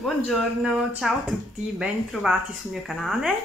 Buongiorno, ciao a tutti, ben trovati sul mio canale.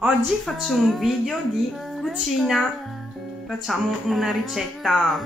Oggi faccio un video di cucina. Facciamo una ricetta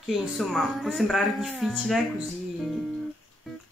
che insomma può sembrare difficile così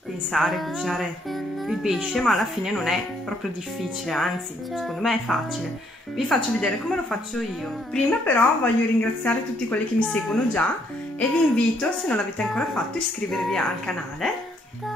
pensare, cucinare il pesce, ma alla fine non è proprio difficile, anzi secondo me è facile. Vi faccio vedere come lo faccio io. Prima però voglio ringraziare tutti quelli che mi seguono già e vi invito, se non l'avete ancora fatto, iscrivervi al canale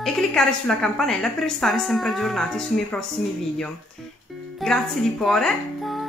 e cliccare sulla campanella per restare sempre aggiornati sui miei prossimi video. Grazie di cuore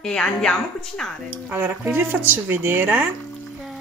e andiamo a cucinare. Allora, qui vi faccio vedere,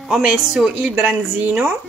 ho messo il branzino,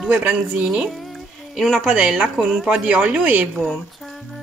due branzini, in una padella con un po' di olio evo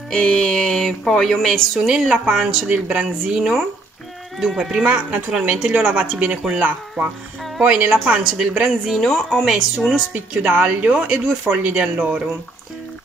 e poi ho messo nella pancia del branzino dunque prima naturalmente li ho lavati bene con l'acqua poi nella pancia del branzino ho messo uno spicchio d'aglio e due foglie di alloro.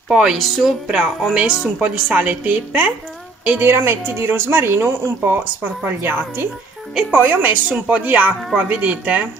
Poi sopra ho messo un po' di sale e pepe e dei rametti di rosmarino un po' sparpagliati. E poi ho messo un po' di acqua, vedete?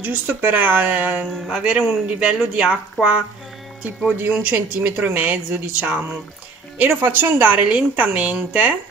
Giusto per eh, avere un livello di acqua tipo di un centimetro e mezzo, diciamo. E lo faccio andare lentamente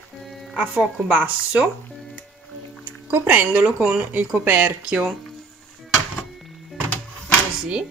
a fuoco basso, coprendolo con il coperchio. Così.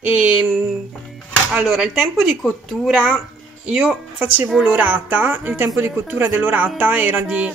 E ehm, allora il tempo di cottura io facevo l'orata il tempo di cottura dell'orata era di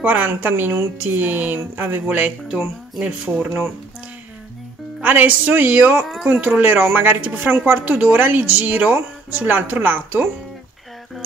40 minuti avevo letto nel forno adesso io controllerò magari tipo fra un quarto d'ora li giro sull'altro lato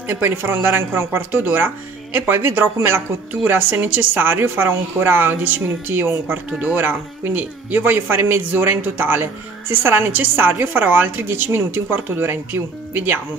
e poi li farò andare ancora un quarto d'ora e poi vedrò come la cottura, se necessario farò ancora 10 minuti o un quarto d'ora, quindi io voglio fare mezz'ora in totale, se sarà necessario farò altri 10 minuti, un quarto d'ora in più, vediamo.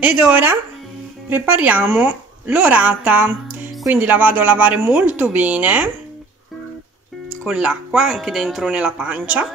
Ed ora prepariamo l'orata, quindi la vado a lavare molto bene con l'acqua anche dentro nella pancia,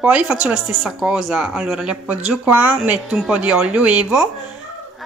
poi faccio la stessa cosa, allora li appoggio qua, metto un po' di olio evo,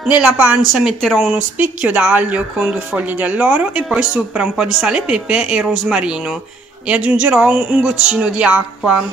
nella pancia metterò uno spicchio d'aglio con due foglie di alloro e poi sopra un po' di sale pepe e rosmarino e aggiungerò un, un goccino di acqua.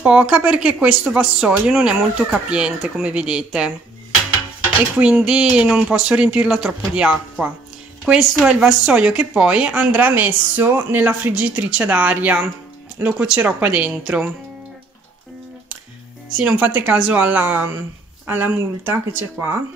Poca perché questo vassoio non è molto capiente come vedete e quindi non posso riempirla troppo di acqua. Questo è il vassoio che poi andrà messo nella friggitrice d'aria. Lo cuocerò qua dentro. Sì, non fate caso alla, alla multa che c'è qua.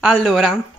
allora,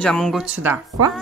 aggiungiamo un goccio d'acqua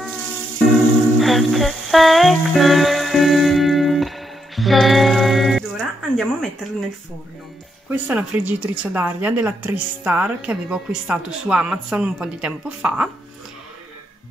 metterlo nel forno. Questa è una friggitrice d'aria della Tristar che avevo acquistato su Amazon un po' di tempo fa.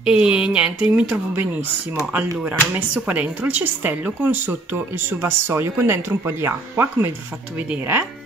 E niente, io mi trovo benissimo. Allora l'ho messo qua dentro il cestello con sotto il suo vassoio con dentro un po' di acqua come vi ho fatto vedere.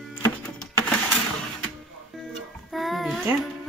Vedete?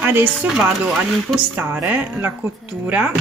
Adesso vado ad impostare la cottura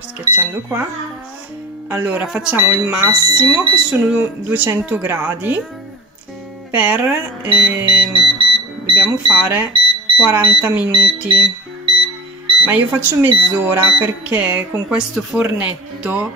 sto schiacciando qua. Allora facciamo il massimo che sono 200 gradi per eh, dobbiamo fare 40 minuti. Ma io faccio mezz'ora perché con questo fornetto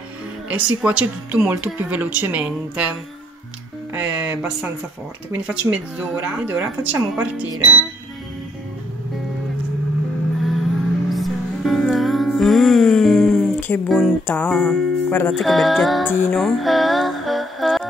eh, si cuoce tutto molto più velocemente. È abbastanza forte. Quindi faccio mezz'ora. Ed ora facciamo partire che bontà guardate che bel piattino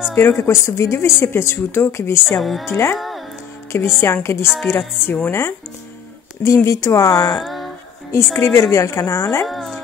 spero che questo video vi sia piaciuto che vi sia utile che vi sia anche di ispirazione vi invito a iscrivervi al canale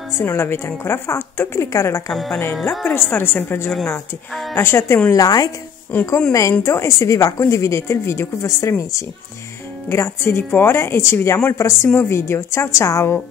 se non l'avete ancora fatto, cliccare la campanella per restare sempre aggiornati. Lasciate un like, un commento e se vi va condividete il video con i vostri amici. Grazie di cuore e ci vediamo al prossimo video. Ciao ciao!